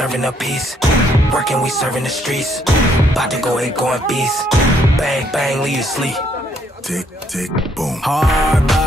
stirring up peace. Working, we serving the streets. About to go ahead, going beast. Bang, bang, leave you sleep. Tick, tick, boom. Hard